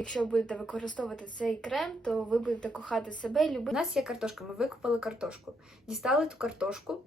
Якщо ви будете використовувати цей крем, то ви будете кохати себе любити. У нас є картошка, ми викопали картошку, дістали ту картошку,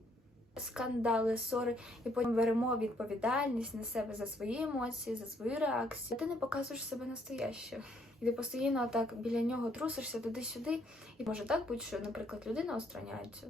скандали, ссори, і потім беремо відповідальність на себе за свої емоції, за свою реакцію. Ти не показуєш себе настояще. І ти постійно так біля нього трусишся туди-сюди. І може так бути, що, наприклад, людина устраняється.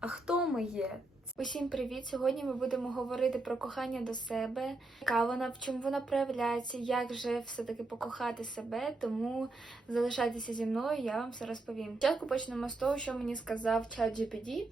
А хто ми є? Усім привіт! Сьогодні ми будемо говорити про кохання до себе, яка вона, в чому вона проявляється, як же все-таки покохати себе. Тому залишайтеся зі мною, я вам все розповім. Спочатку почнемо з того, що мені сказав GPD.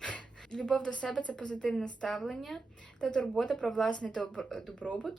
Любов до себе це позитивне ставлення та турбота про власний добробут,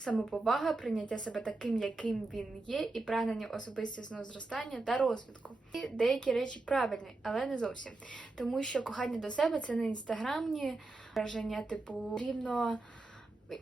самоповага, прийняття себе таким, яким він є, і прагнення особистісного зростання та розвитку. І деякі речі правильні, але не зовсім. Тому що кохання до себе це не інстаграмні враження, типу, потрібно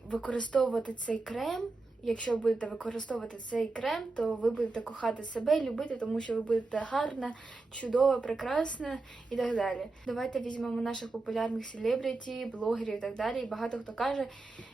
використовувати цей крем. Якщо будете використовувати цей крем, то ви будете кохати себе і любити, тому що ви будете гарна, чудова, прекрасна і так далі. Давайте візьмемо наших популярних селебріті, блогерів і так далі. І багато хто каже,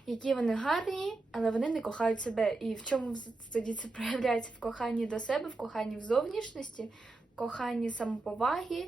які вони гарні, але вони не кохають себе. І в чому тоді це проявляється в коханні до себе, в коханні в зовнішності, коханні самоповаги,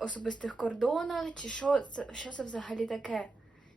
особистих кордонах, чи що це, що це взагалі таке?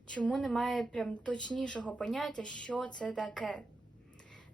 Чому немає прям точнішого поняття, що це таке?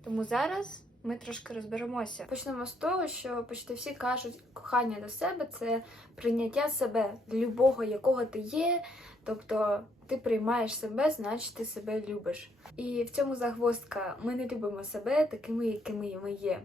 Тому зараз ми трошки розберемося. Почнемо з того, що почти всі кажуть, кохання до себе це прийняття себе, любого, якого ти є. Тобто ти приймаєш себе, значить ти себе любиш. І в цьому загвоздка ми не любимо себе такими, якими ми є.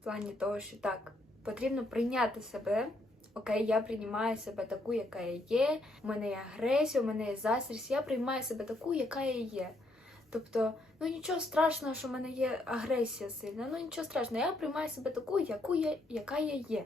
В плані того, що так, потрібно прийняти себе. Окей, я приймаю себе таку, яка я є. У мене є агресія, у мене є заздрість. Я приймаю себе таку, яка я є. Тобто, ну нічого страшного, що в мене є агресія сильна. Ну нічого страшного, я приймаю себе таку, яку я, яка я є.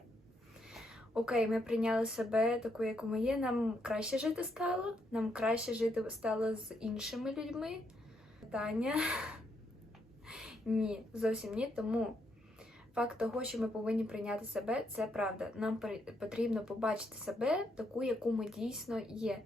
Окей, ми прийняли себе таку, яку ми є. Нам краще жити стало. Нам краще жити стало з іншими людьми. Питання. Ні, зовсім ні. Тому факт того, що ми повинні прийняти себе, це правда. Нам потрібно побачити себе таку, яку ми дійсно є.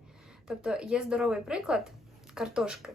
Тобто є здоровий приклад картошки.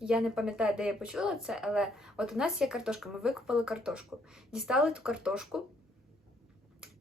Я не пам'ятаю, де я почула це, але от у нас є картошка, ми викопали картошку. Дістали ту картошку.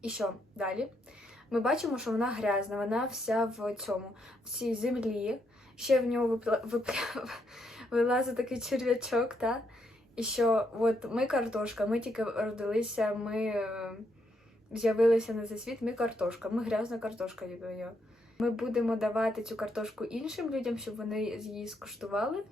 І що далі? Ми бачимо, що вона грязна, вона вся в цьому, в цій землі. Ще в нього вилазить такий черв'ячок, та? І що от ми картошка, ми тільки родилися, ми е, з'явилися на цей світ, ми картошка, ми грязна картошка їдою. Ми будемо давати цю картошку іншим людям, щоб вони її скуштували.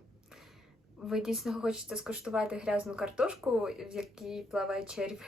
Ви дійсно хочете скуштувати грязну картошку, в якій плаває червь?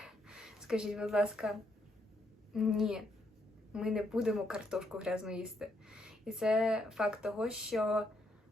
Скажіть, будь ласка, ні, ми не будемо картошку грязну їсти. І це факт того, що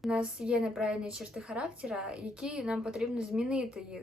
у нас є неправильні черти характера, які нам потрібно змінити їх.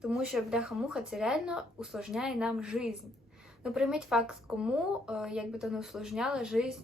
Тому що бляха-муха це реально усложняє нам жизнь. Ну, прийміть факт, кому, е, як би то не усложняла жизнь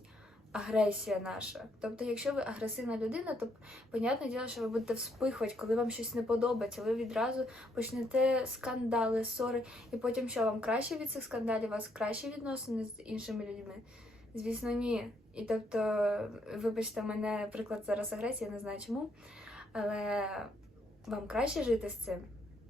агресія наша. Тобто, якщо ви агресивна людина, то понятне діло, що ви будете вспихувати, коли вам щось не подобається. Ви відразу почнете скандали, ссори, і потім що вам краще від цих скандалів, у вас кращі відносини з іншими людьми? Звісно, ні. І тобто, вибачте, мене приклад зараз агресії, я не знаю чому. Але вам краще жити з цим?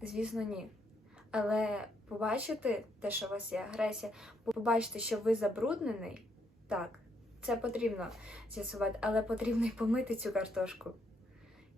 Звісно, ні. Але побачити те, що у вас є агресія, побачити, що ви забруднений, так, це потрібно з'ясувати, але потрібно й помити цю картошку.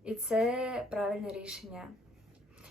І це правильне рішення.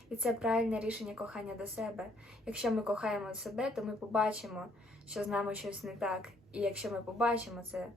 І це правильне рішення кохання до себе. Якщо ми кохаємо себе, то ми побачимо, що з нами щось не так. І якщо ми побачимо це,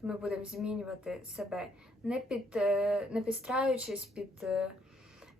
то ми будемо змінювати себе, не під е, не підстраюючись під е,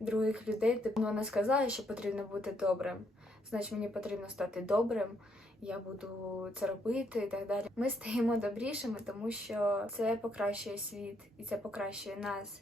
других людей. Типу вона сказала, що потрібно бути добрим. Значить, мені потрібно стати добрим, я буду це робити і так далі. Ми стаємо добрішими, тому що це покращує світ і це покращує нас.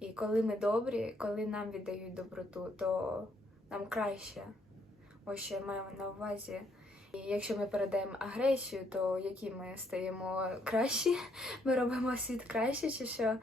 І коли ми добрі, коли нам віддають доброту, то нам краще. Ось що я маю на увазі. І якщо ми передаємо агресію, то які ми стаємо кращі? Ми робимо світ краще, чи що?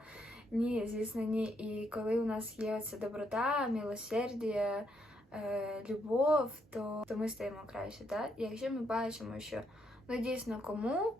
Ні, звісно, ні. І коли у нас є ця доброта, милосердя, е, любов, то, то ми стаємо краще. І якщо ми бачимо, що ну дійсно кому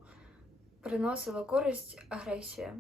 приносила користь агресія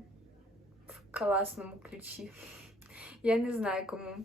в класному ключі. Я не знаю кому.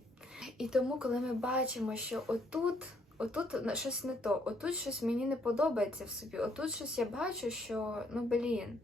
І тому, коли ми бачимо, що отут, отут щось не то, отут щось мені не подобається в собі, отут щось я бачу, що ну блін.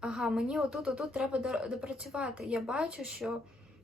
Ага, мені отут, отут треба допрацювати. Я бачу, що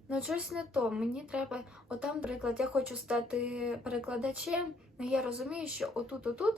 ну щось не то. Мені треба, отам, наприклад, я хочу стати перекладачем, але я розумію, що отут, отут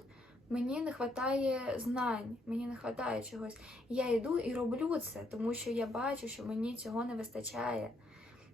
мені не вистачає знань, мені не вистачає чогось. Я йду і роблю це, тому що я бачу, що мені цього не вистачає.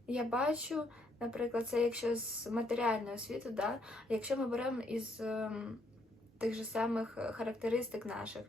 Я бачу, наприклад, це якщо з матеріальної освіти, да? якщо ми беремо із ем, тих же самих е, характеристик наших,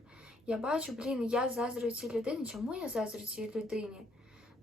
я бачу, блін, я заздрю цій людині. Чому я заздрю цій людині?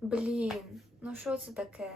Блін, ну що це таке?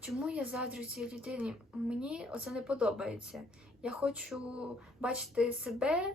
Чому я заздрю цій людині? Мені оце не подобається. Я хочу бачити себе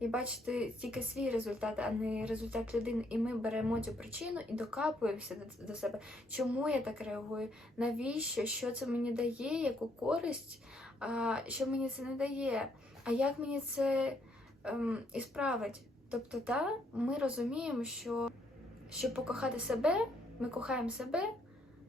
і бачити тільки свій результат, а не результат людини. І ми беремо цю причину і докапуємося до, себе. Чому я так реагую? Навіщо? Що це мені дає? Яку користь? Що мені це не дає? А як мені це ем, ісправить? Тобто, та, ми розуміємо, що щоб покохати себе, ми кохаємо себе,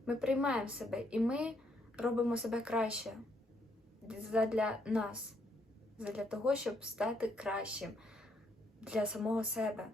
ми приймаємо себе і ми робимо себе краще задля нас, задля того, щоб стати кращим для самого себе,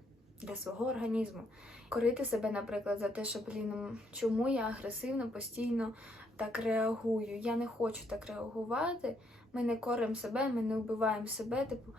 для свого організму. Корити себе, наприклад, за те, що блін, ну, чому я агресивно постійно так реагую. Я не хочу так реагувати. Ми не коримо себе, ми не вбиваємо себе. Типу, «Ой,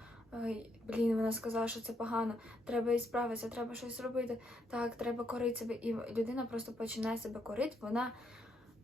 блін, вона сказала, що це погано, треба і справитися, треба щось робити. Так, треба корити себе. І людина просто починає себе корити. Вона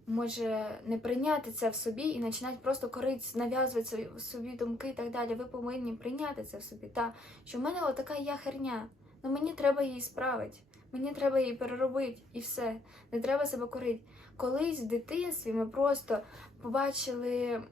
може не прийняти це в собі і починати просто корити, нав'язувати собі, думки і так далі. Ви повинні прийняти це в собі. Та що в мене отака є херня. Ну мені треба її справити. Мені треба її переробити і все. Не треба себе корити. Колись в дитинстві ми просто побачили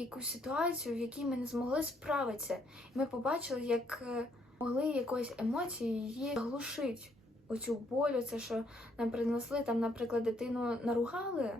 якусь ситуацію, в якій ми не змогли справитися. Ми побачили, як е, могли якоїсь емоції її заглушити. Оцю боль, це що нам принесли, там, наприклад, дитину наругали,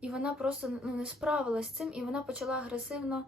і вона просто ну, не справилась з цим, і вона почала агресивно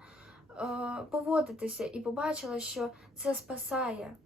е, поводитися і побачила, що це спасає.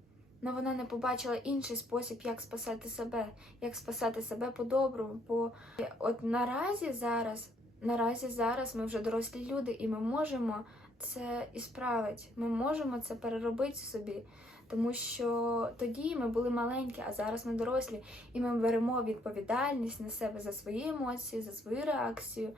Але вона не побачила інший спосіб, як спасати себе, як спасати себе по-доброму. По... От наразі зараз, наразі зараз ми вже дорослі люди, і ми можемо це ісправити. Ми можемо це переробити собі. Тому що тоді ми були маленькі, а зараз ми дорослі, і ми беремо відповідальність на себе за свої емоції, за свою реакцію,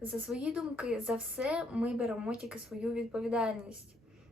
за свої думки. За все ми беремо тільки свою відповідальність,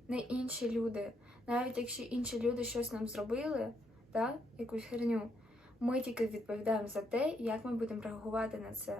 не інші люди. Навіть якщо інші люди щось нам зробили, так, якусь херню, ми тільки відповідаємо за те, як ми будемо реагувати на це,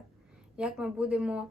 як ми будемо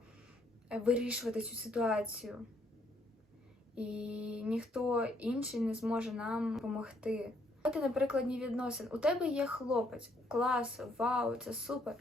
е, вирішувати цю ситуацію. І ніхто інший не зможе нам допомогти. Ти, наприклад, ні відносин. У тебе є хлопець, клас, вау, це супер.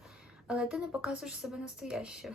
Але ти не показуєш себе настояще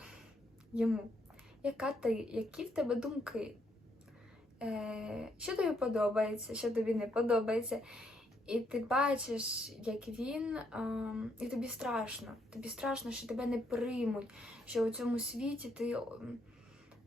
йому. Яка ти, які в тебе думки? Е, що тобі подобається, що тобі не подобається. І ти бачиш, як він, ем, і тобі страшно. Тобі страшно, що тебе не приймуть, що у цьому світі ти, ем,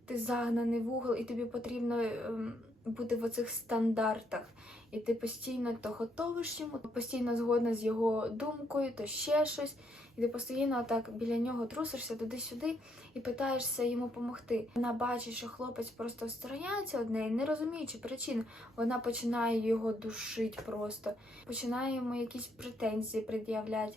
ти загнаний в угол, і тобі потрібно ем, бути в оцих стандартах. І ти постійно то готовиш йому, постійно згодна з його думкою, то ще щось. Ти постійно так біля нього трусишся туди-сюди і питаєшся йому допомогти. Вона бачить, що хлопець просто стороняється одне, не розуміючи причин. Вона починає його душити просто, починає йому якісь претензії пред'являти.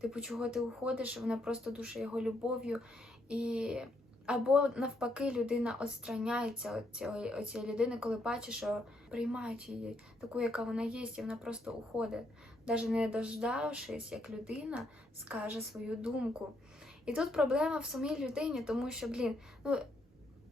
Типу, чого ти уходиш? Вона просто душить його любов'ю. І або навпаки, людина отстраняється від цієї людини, коли бачить, що приймають її таку, яка вона є, і вона просто уходить, навіть не дождавшись, як людина скаже свою думку. І тут проблема в самій людині, тому що, блін, ну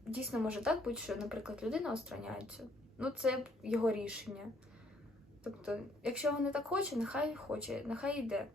дійсно може так бути, що, наприклад, людина остраняється. Ну, це його рішення. Тобто, якщо вона так хоче, нехай хоче, нехай йде.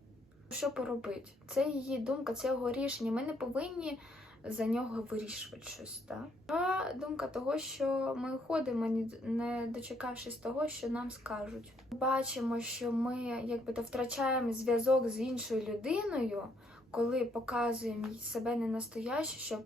Що поробити? Це її думка, це його рішення. Ми не повинні за нього вирішувати щось. Так? А думка того, що ми уходимо, ні- не дочекавшись того, що нам скажуть. Бачимо, що ми якби то втрачаємо зв'язок з іншою людиною, коли показуємо себе не настояще, щоб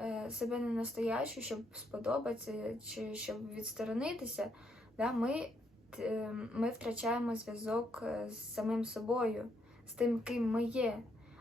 е, себе не настоящу, щоб сподобатися чи щоб відсторонитися. Да? Ми, е, ми втрачаємо зв'язок е, з самим собою, з тим, ким ми є.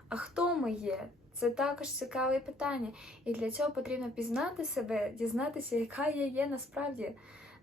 А хто ми є? Це також цікаве питання. І для цього потрібно пізнати себе, дізнатися, яка я є насправді.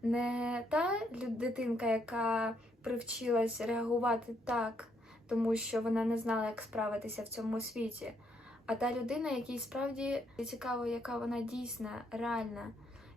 Не та дитинка, яка привчилась реагувати так, тому що вона не знала, як справитися в цьому світі. А та людина, якій справді цікаво, яка вона дійсна, реальна.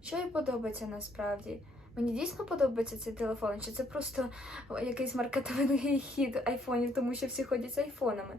Що їй подобається насправді? Мені дійсно подобається цей телефон, чи це просто якийсь маркетинговий хід айфонів, тому що всі ходять з айфонами.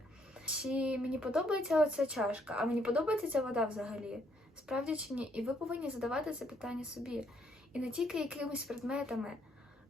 Чи мені подобається оця чашка, а мені подобається ця вода взагалі? Справді чи ні? І ви повинні задавати це питання собі. І не тільки якимись предметами,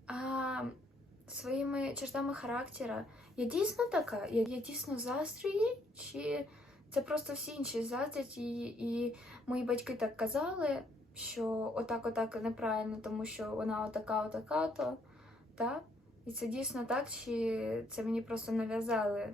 а своїми чертами характера. Я дійсно така? Я, я дійсно застрію? Чи це просто всі інші заздрять і, і мої батьки так казали, що отак, отак неправильно, тому що вона отака, отака, то так? І це дійсно так, чи це мені просто нав'язали,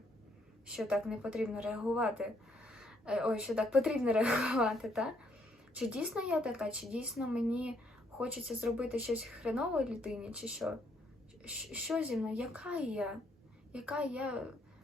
що так не потрібно реагувати? Е, Ой, що так потрібно реагувати, так? Чи дійсно я така, чи дійсно мені хочеться зробити щось хренове людині, чи що? Що зі мною? Яка я? Яка я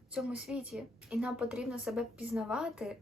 в цьому світі? І нам потрібно себе пізнавати,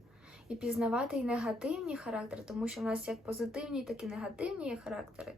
і пізнавати і негативні характери, тому що в нас як позитивні, так і негативні є характери.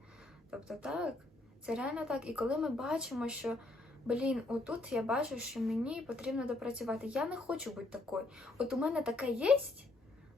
Тобто так, це реально так. І коли ми бачимо, що блін, отут я бачу, що мені потрібно допрацювати. Я не хочу бути такою. От у мене таке є,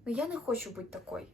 але я не хочу бути такою.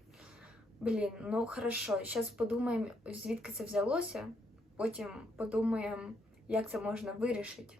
Блін, ну хорошо, зараз подумаємо, звідки це взялося, потім подумаємо, як це можна вирішити.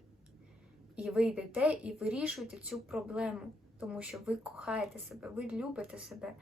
І ви йдете і вирішуєте цю проблему, тому що ви кохаєте себе, ви любите себе,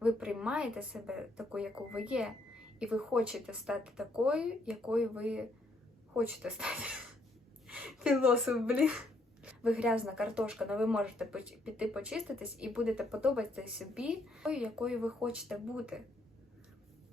ви приймаєте себе такою, яку ви є, і ви хочете стати такою, якою ви хочете стати. Філософ, блін. Ви грязна картошка, але ви можете піти почиститись і будете подобатися собі, якою ви хочете бути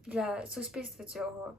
для суспільства цього.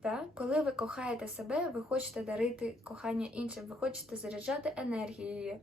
Так? Коли ви кохаєте себе, ви хочете дарити кохання іншим, ви хочете заряджати енергією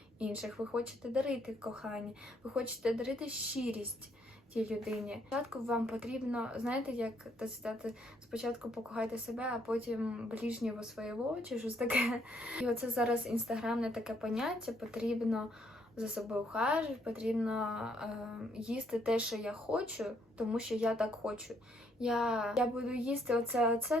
інших, ви хочете дарити кохання, ви хочете дарити щирість тій людині. Спочатку вам потрібно, знаєте, як та цитати, спочатку покохайте себе, а потім ближнього свого чи щось таке. І оце зараз інстаграмне таке поняття, потрібно за собою ухажувати, потрібно е, їсти те, що я хочу, тому що я так хочу. Я, я буду їсти оце, оце,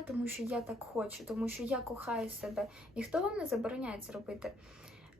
тому що я так хочу, тому що я кохаю себе. Ніхто вам не забороняє це робити.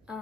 А,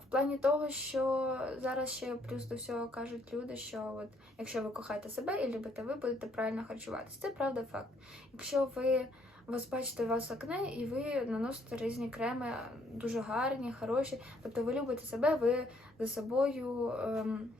в плані того, що зараз ще плюс до всього кажуть люди, що от якщо ви кохаєте себе і любите, ви будете правильно харчуватися. Це правда факт. Якщо ви вас бачите вас окне і ви наносите різні креми дуже гарні, хороші, тобто ви любите себе, ви за собою ем,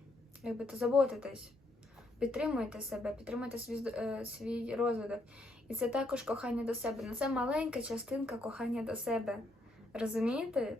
якби то заботитесь підтримуєте себе, підтримуєте свій, е, свій розвиток. І це також кохання до себе. Ну, це маленька частинка кохання до себе. Розумієте?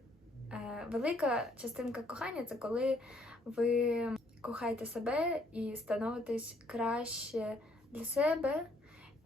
Е, велика частинка кохання це коли ви кохаєте себе і становитесь краще для себе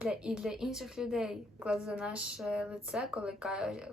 для, і для інших людей. Приклад за наше лице, коли,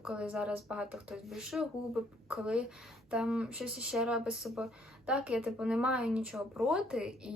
коли зараз багато хтось збільшує губи, коли там щось іще робить з собою. Так, я типу не маю нічого проти, і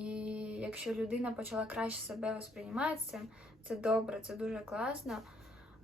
якщо людина почала краще себе восприймати це добре, це дуже класно.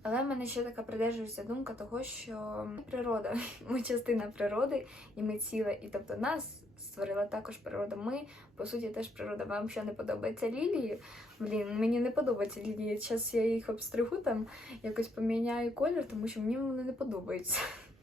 Але в мене ще така придержується думка того, що ми природа, ми частина природи, і ми ціле, і тобто нас створила також природа. Ми, по суті, теж природа. Вам що не подобається лілії? Блін, мені не подобаються лілії. Зараз я їх обстригу там, якось поміняю колір, тому що мені вони не подобаються.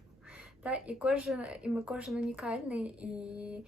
Та і кожен, і ми кожен унікальний, і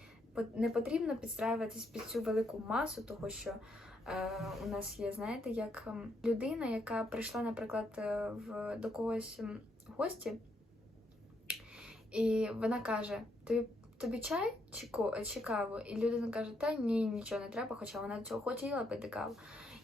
не потрібно підстраюватись під цю велику масу, того що у нас є, знаєте, як ем, людина, яка прийшла, наприклад, е, в до когось ем, в гості, і вона каже: тобі. Тобі чай чи, чи каву? І людина каже, та ні, нічого не треба, хоча вона цього хотіла пити каву.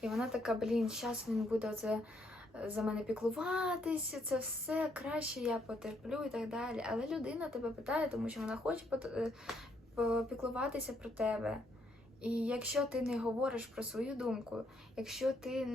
І вона така, блін, зараз він буде оце е, за мене піклуватися, це все краще я потерплю і так далі. Але людина тебе питає, тому що вона хоче е, попіклуватися про тебе. І якщо ти не говориш про свою думку, якщо ти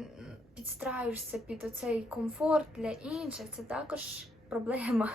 підстраюєшся під оцей комфорт для інших, це також проблема.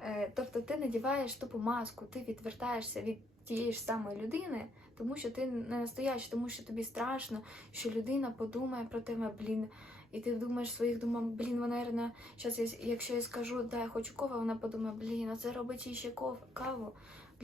Е, Тобто ти надіваєш тупу маску, ти відвертаєшся від тієї ж самої людини, тому що ти не настоящий, тому що тобі страшно, що людина подумає про тебе, блін. І ти думаєш своїх думок, блін, вона, зараз, якщо я скажу, да, я хочу каву, вона подумає, блін, а це робить ще каву.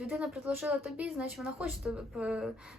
Людина предложила тобі, значить вона хоче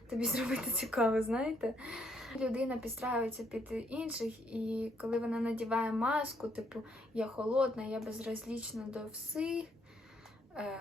тобі, зробити цікаво, знаєте? Людина підстраюється під інших, і коли вона надіває маску, типу я холодна, я безразлічна до всіх. Е,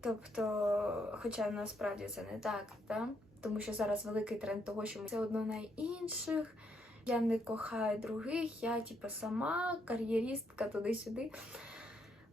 тобто, хоча насправді це не так, да? тому що зараз великий тренд того, що ми все одно на інших. Я не кохаю других, я типу сама кар'єристка туди-сюди.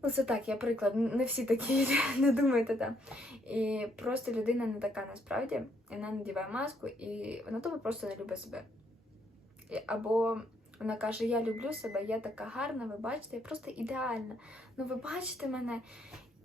Ну, це так, я приклад. Не всі такі, не думайте так. І просто людина не така насправді. Вона надіває маску, і вона тому просто не любить себе. Або вона каже: Я люблю себе, я така гарна, ви бачите, я просто ідеальна. Ну ви бачите мене.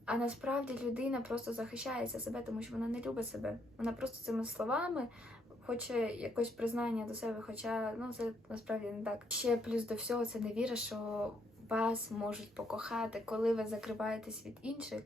А насправді людина просто захищається себе, тому що вона не любить себе. Вона просто цими словами хоче якось признання до себе, хоча ну це насправді не так. Ще плюс до всього це невіра, що вас можуть покохати, коли ви закриваєтесь від інших,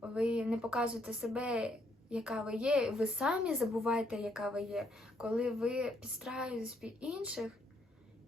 ви не показуєте себе, яка ви є, ви самі забуваєте, яка ви є. Коли ви підстраюєтесь під інших,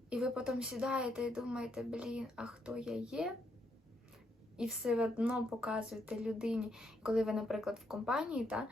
і ви потім сідаєте і думаєте, блін, а хто я є? І все одно показуєте людині, коли ви, наприклад, в компанії, та, е,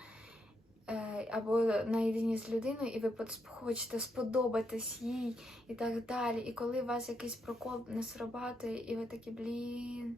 або наєдині з людиною, і ви хочете сподобатись їй і так далі. І коли у вас якийсь прокол не срабатує, і ви такі, блін,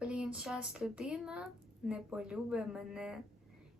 блін, зараз людина не полюбить мене.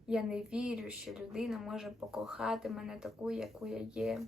Я не вірю, що людина може покохати мене таку, яку я є.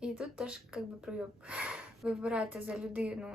І тут теж як би пройоб. Вибирати за людину,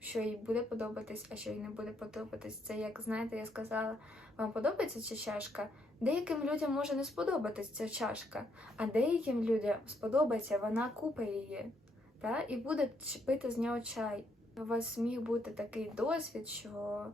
що їй буде подобатись, а що їй не буде подобатись. Це як знаєте, я сказала, вам подобається ця чашка? Деяким людям може не сподобатись ця чашка, а деяким людям сподобається, вона купить її та, і буде пити з нього чай. У вас міг бути такий досвід, що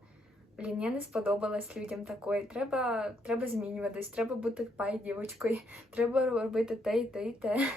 блін, я не сподобалась людям такої. Треба, треба змінюватись, треба бути пай дівочкою, треба робити те і те і те.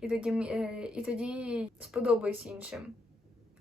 І тоді, е, і тоді сподобаюсь іншим.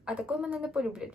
А такої мене не полюблять.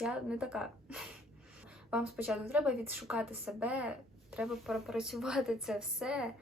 Я не така. Вам спочатку треба відшукати себе, треба пропрацювати це все,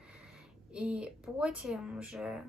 і потім вже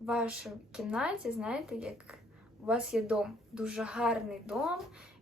в вашій кімнаті, знаєте, як у вас є дом, дуже гарний дом,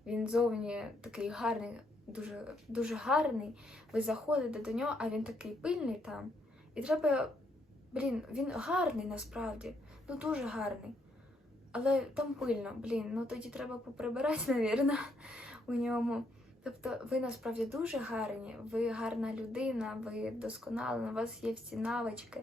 він зовні такий гарний, дуже, дуже гарний. Ви заходите до нього, а він такий пильний там. І треба, блін, він гарний насправді, ну дуже гарний. Але там пильно, блін, ну тоді треба поприбирати, навірно, у ньому. Тобто ви насправді дуже гарні, ви гарна людина, ви досконалена, у вас є всі навички.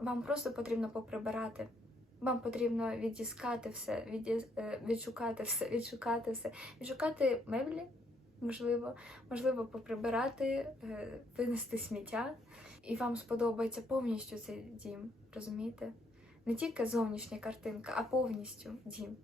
Вам просто потрібно поприбирати. Вам потрібно відіскати все, е, відшукати все, відшукати все, відшукати меблі, можливо, можливо, поприбирати, е, винести сміття, і вам сподобається повністю цей дім, розумієте? Не тільки зовнішня картинка, а повністю дім.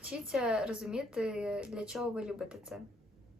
Вчіться розуміти, для чого ви любите це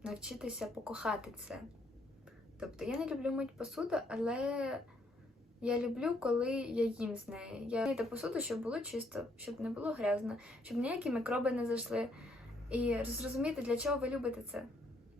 навчитися покохати це. Тобто я не люблю мить посуду, але я люблю, коли я їм з неї. Я мити посуду, щоб було чисто, щоб не було грязно, щоб ніякі мікроби не зайшли. І зрозуміти, для чого ви любите це.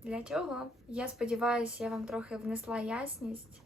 Для чого? Я сподіваюся, я вам трохи внесла ясність,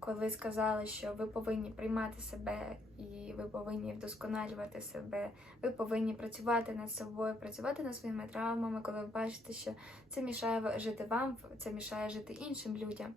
коли сказала, що ви повинні приймати себе і ви повинні вдосконалювати себе. Ви повинні працювати над собою, працювати над своїми травмами, коли ви бачите, що це мішає жити вам, це мішає жити іншим людям.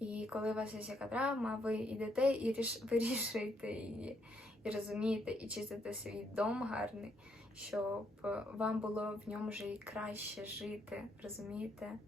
І коли у вас є яка травма, ви йдете і ріш... вирішуєте її, і розумієте, і чистите свій дом гарний, щоб вам було в ньому вже і краще жити, розумієте?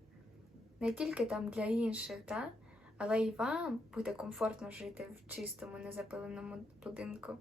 Не тільки там для інших, та? Але і вам буде комфортно жити в чистому, незапиленому будинку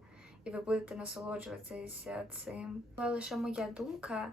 і ви будете насолоджуватися цим. Але лише моя думка.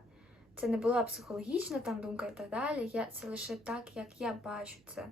Це не була психологічна там думка і так далі. Я це лише так, як я бачу це.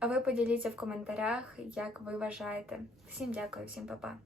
А ви поділіться в коментарях, як ви вважаєте. Всім дякую, всім па-па.